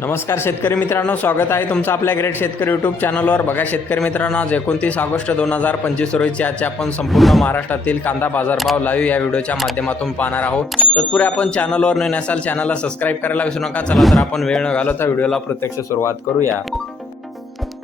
नमस्कार शेतकरी मित्रांनो स्वागत आहे तुमचं आपल्या ग्रेट शेतकरी यूट्यूब चॅनलवर बघा शेतकरी मित्रांनो आज एकोणतीस ऑगस्ट दोन हजार पंचवीस रोजी आजचे आपण संपूर्ण महाराष्ट्रातील कांदा बाजारभाव लाईव्ह या व्हिडिओच्या माध्यमातून पाहणार आहोत. तत्पूर्वी आपण चॅनलवर नवीन असाल चॅनलला सबस्क्राईब करायला विसरू नका. चला तर आपण वेळ न घालवता व्हिडिओला प्रत्यक्ष सुरुवात करूया.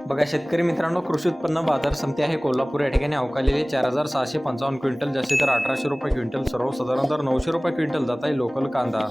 बघा शेतकरी मित्रांनो कृषी उत्पन्न बाजार समिती आहे कोल्हापूर. या ठिकाणी अवकालेले चार हजार सहाशे पंचावन्न क्विंटल जास्ती तर अठराशे रुपये क्विंटल सर्वसाधारण तर नऊशे रुपये क्विंटल जात आहे लोकल कांदा.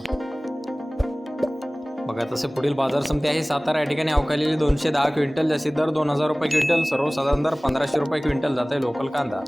बघा तसे पुढील बाजार समिती आहे. सातारा या ठिकाणी अवकालेली दोनशे दहा क्विंटल जास्तीत दर दोन हजार रुपये क्विंटल सर्वसाधारण दर पंधराशे रुपये क्विंटल जात आहे लोकल कांदा.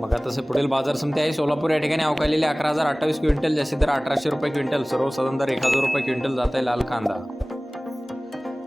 बघा तसे पुढील बाजार समिती आहे. सोलापूर या ठिकाणी अवकालेली अकरा हजार अठ्ठावीस क्विंटल जास्तीत दर अठराशे रुपये क्विंटल सर्वसाधारण दर एक हजार रुपये क्विंटल जात आहे लाल कांदा.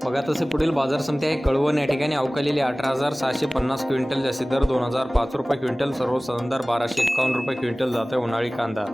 बघा तसे पुढील बाजार समिती आहे. कळवण या ठिकाणी अवकालेली अठरा हजार सहाशे पन्नास क्विंटल जास्तीत दर दोन हजार पाच रुपये क्विंटल सर्वसाधारण दर बाराशे एकावन्न रुपये क्विंटल जात आहे उन्हाळी कांदा.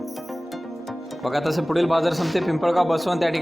बघा तसे पुढील बाजार समिती पिंपळगाव बसवंत या ठिकाणी